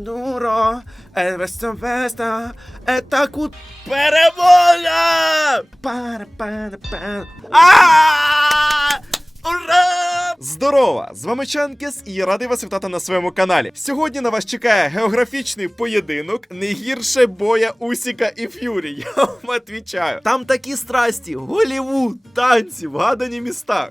кудуро, е весто веста, е таку перемога! Пара пара пара. А! Ура! Здорово! З вами Чанкіс і я радий вас вітати на своєму каналі. Сьогодні на вас чекає географічний поєдинок не гірше боя Усіка і Ф'юрі. Я вам відвічаю. Там такі страсті, Голівуд, танці, вгадані міста.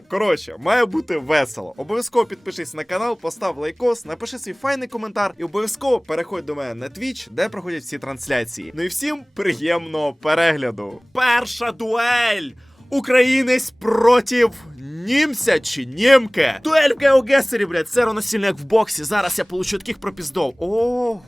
Коротше, має бути весело. Обов'язково підпишись на канал, постав лайкос, напиши свій файний коментар і обов'язково переходь до мене на Twitch, де проходять всі трансляції. Ну і всім приємного перегляду. Перша дуель! Українець проти німця чи німки. Дуель в геогесері, блядь, це равно сильно як в боксі. Зараз я получу таких пропіздов. Ого.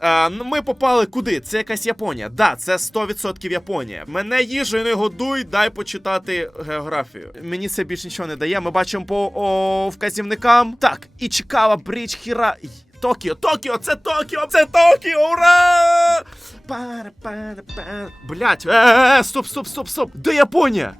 А, ну ми попали куди? Це якась Японія. Да, це 100% Японія. Мене їжею не годуй, дай почитати географію. Мені це більше нічого не дає. Ми бачимо по о, вказівникам. Так, і Ічикава, Брідж, Хіра. Токіо, Токіо, це Токіо, це Токіо, ура! Пара, пара, пара. Блять, е, е, е, стоп, стоп, стоп, стоп. Де Японія?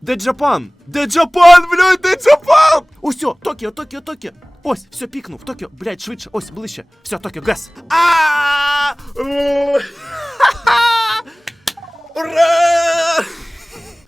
Де Джапан? Де Джапан, блядь, де Джапан? Ось, о, Токіо, Токіо, Токіо. Ось, все, пікнув, Токіо, блядь, швидше, ось, ближче. Все, Токіо, газ. А! Ура!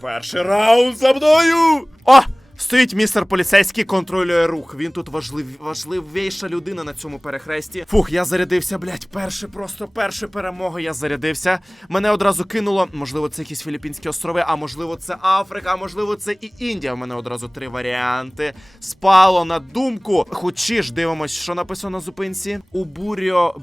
Перший раунд за мною! О! Стоїть містер поліцейський, контролює рух. Він тут важлив... важливіша людина на цьому перехресті. Фух, я зарядився, блядь, перше, просто перше перемога. Я зарядився. Мене одразу кинуло. Можливо, це якісь Філіппінські острови, а можливо, це Африка, а можливо, це і Індія. У мене одразу три варіанти. Спало на думку. Хочі ж дивимось, що написано на зупинці. Убуріо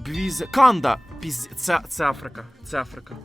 бвіз. Канда. Піз... Це, це Африка. Це Африка.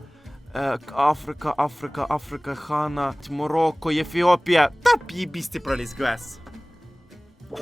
Е, Африка, Африка, Африка, Хана, Марокко, Ефіопія. Та п'єбісті проліз газ.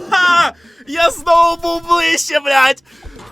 Ха! Я знову був ближче, блядь!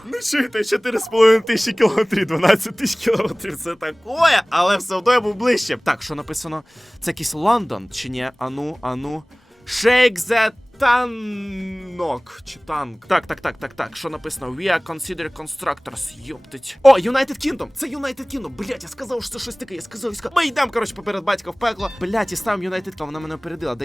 Ну чуєте, 4,5 тисячі кілометрів, 12 тисяч кілометрів це такое, але все одно я був ближче. Так, що написано? Це якийсь Лондон, чи ні? Ану, ану. Shake the танок чи танк. Так, так, так, так, так. Що написано? We are considered constructors. Йоптить. О, United Kingdom! Це United Kingdom. Блять, я сказав, що це щось таке. Я сказав, я сказав. Ми йдемо, коротше, поперед батька в пекло. Блять, і ставимо United Kingdom. Вона мене опередила. Де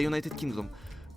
United Kingdom?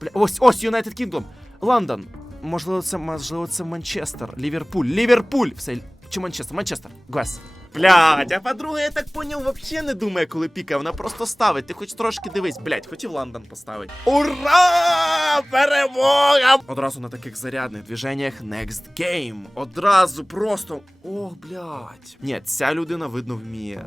Бля, ось, ось United Kingdom. Лондон. Можливо, це можливо, це Манчестер. Ліверпуль. Ліверпуль. Все. Чи Манчестер? Манчестер. Гас. Блядь, а подруга, я так поняв, вообще не думає, коли пікає, вона просто ставить. Ти хоч трошки дивись, блядь, хотів Лондон поставити. Ура! Перемога! Одразу на таких зарядних движеннях Next Game. Одразу просто. Ох, блядь. Ні, ця людина, видно, вміє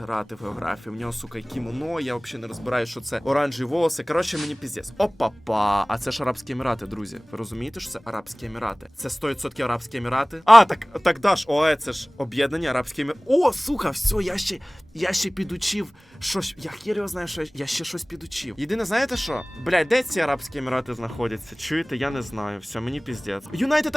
грати в географію. В нього, сука, кімоно, я взагалі не розбираю, що це оранжеві волоси. Коротше, мені піздець. Опа-па. А це ж Арабські Емірати, друзі. Ви розумієте, що це Арабські Емірати? Це 100% Арабські Емірати. А, так, так даш. О, це ж об'єднання Арабські Емірати. О, сука, все, я ще, я ще підучив. Щось, я його знаю, що я, ще щось підучив. Єдине, знаєте що? Блядь, де ці Арабські Емірати знаходяться? Чуєте, я не знаю. Все, мені піздець. Юнайтед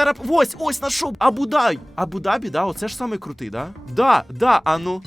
Араб. Ось, ось знайшов. Абудай. Абу-Дабі, да? Оце ж самий крутий, да? Да, да, а ну.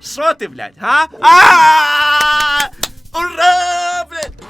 Що ти, блядь, га? А! Ура, блядь!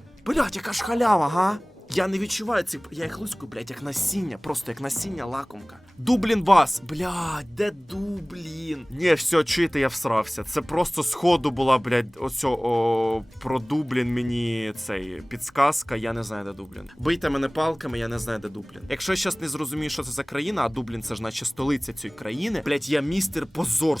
Блядь, яка ж халява, га? Я не відчуваю ці. Я їх луську, блядь, як насіння, просто як насіння лакомка. Дублін вас! Блядь, де Дублін? Ні, все, чуєте, я всрався. Це просто сходу була, блядь, оцьо о, про Дублін мені цей підсказка, я не знаю, де Дублін. Бийте мене палками, я не знаю, де Дублін. Якщо я щас не зрозумію, що це за країна, а Дублін це ж наче столиця цієї країни. Блядь, я містер позор,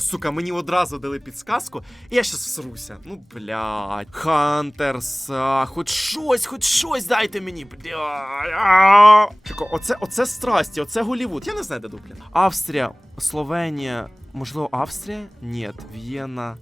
сука, мені одразу дали підсказку, і я щас всруся. Ну, блядь. Хантерс, хоч щось, хоч щось дайте мені, блядь. Чеко, оце, оце страсті, оце Голівуд. Я не знаю, де Дублін. Австрія, Словенія, можливо, Австрія? Ні, В'єна,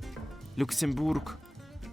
Люксембург.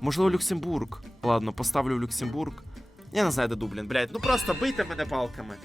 Можливо, Люксембург. Ладно, поставлю Люксембург. Я не знаю, де Дублін, блядь. Ну просто бийте мене палками.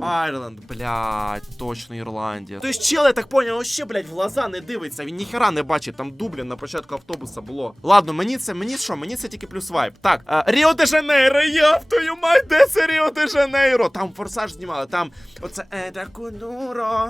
Айрленд, блядь, точно Ірландія. Тобто чел, я так поняв, ще, блядь, в глаза не дивиться, він ніхера не бачить, там Дублін на початку автобуса було. Ладно, мені це, мені що, мені це тільки плюс вайп. Так, Ріо де Жанейро, я твою мать, де це Ріо де Жанейро? Там форсаж знімали, там оце Еда Кудуро,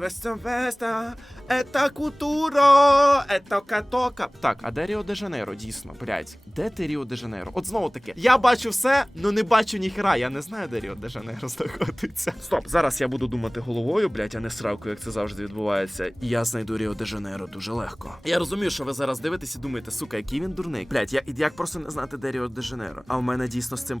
Веста Веста, Ета Кутуро, Ета Катока. Так, а де Ріо де Жанейро, дійсно, блядь, де ти Ріо де Жанейро? От знову таки, я бачу все, ну не бачу ніхера, я не знаю, де Ріо де Жанейро знаходиться. Стоп, зараз я буду думати головою, блядь, а не сравкою, як це завжди відбувається. І я знайду Ріо де Жанейро дуже легко. Я розумію, що ви зараз дивитесь і думаєте, сука, який він дурник. Блядь, я як просто не знати, де Ріо де Жанейро. А в мене дійсно з цим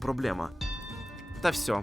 проблема. Та все.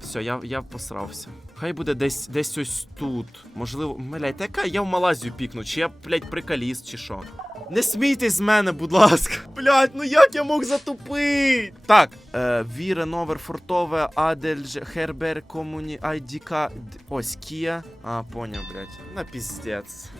Все, я, я посрався. Хай буде десь десь ось тут. Можливо, блядь, яка я в Малазію пікну, чи я, блядь, прикаліст, чи що? Не смійтесь з мене, будь ласка. Блядь, ну як я мог затупити? Так, е, Віре, Новер, Фортове, Адельж, Хербер, Комуні, Айдіка. Ось Кія. А, поняв, блядь. На піздець.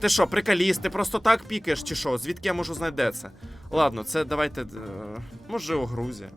Ти що, прикаліст, ти просто так пікаєш, чи що? Звідки я можу це? Ладно, це давайте. е, може у Грузія.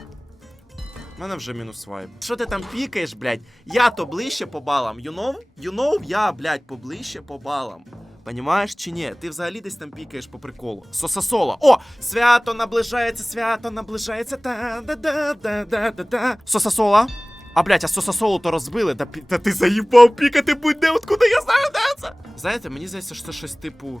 У мене вже мінус вайб. Що ти там пікаєш, блядь? Я то ближче по балам. You know? You know? Я, блядь, поближче по балам. Понімаєш чи ні? Ти взагалі десь там пікаєш по приколу. Сосасола. О! Свято наближається, свято наближається. Та да да да да да да Сосасола. А блядь, а сосасолу то розбили, та, пі- та ти заїбав пікати будь-де, откуда я знаю, де це? Знаєте, мені здається, що це щось типу.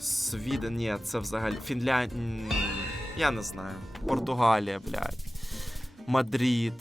Свіден, ні, це взагалі. Фінляндія. Я не знаю. Португалія, блядь. Мадрид.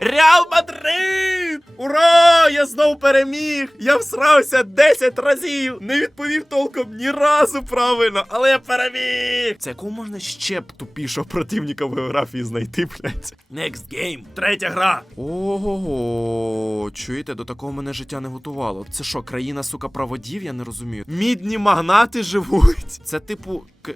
Реал Мадрид! Ура! Я знов переміг! Я всрався 10 разів! Не відповів толком ні разу правильно, але я переміг! Це якого можна ще б тупішого противника в географії знайти, блядь? Next game! Третя гра! Ого, чуєте, до такого мене життя не готувало. Це що, країна, сука, праводів? Я не розумію. Мідні магнати живуть. Це типу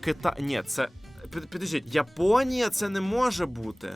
Кита. Ні, це. Під- Підождіть, Японія це не може бути.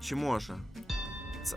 Чи може? Це.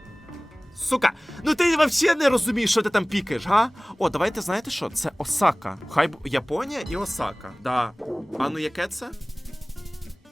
Сука, ну ти взагалі не розумієш, що ти там пікаєш, га? О, давайте знаєте що? Це Осака. Хай Японія і Осака. Да. А ну яке це?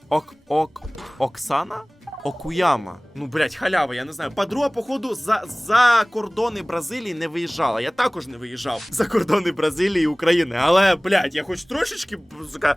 Ок, ок, Оксана? Окуяма. Ну, блядь, халява, я не знаю. Подруга, походу, за, за кордони Бразилії не виїжджала. Я також не виїжджав за кордони Бразилії і України. Але, блядь, я хоч трошечки сука,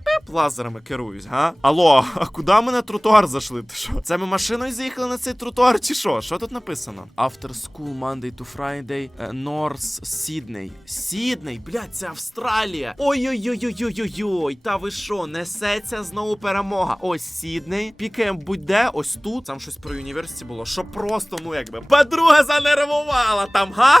лазерами керуюсь, га? Алло, а куди ми на тротуар зайшли? Ти що? Це ми машиною заїхали на цей тротуар, чи що? Що тут написано? After school, Monday to Friday, е, North Sydney. Сідней, блядь, це Австралія. Ой-ой-ой-ой-ой-ой. Та ви що, несеться знову перемога. Ось Сідней. Пікаємо будь-де, ось тут. Там щось про університеті було. Що просто, ну якби. Подруга занервувала там, га?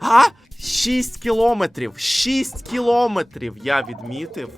Га? 6 кілометрів. 6 кілометрів я відмітив.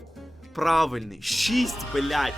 Правильний. Шість, блядь.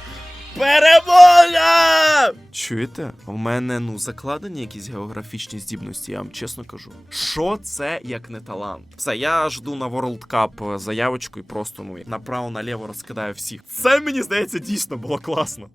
Перемога! Чуєте? У мене ну закладені якісь географічні здібності, я вам чесно кажу. Що це як не талант? Все, я жду на World Cup заявочку і просто ну направо наліво розкидаю всіх. Це мені здається дійсно було класно.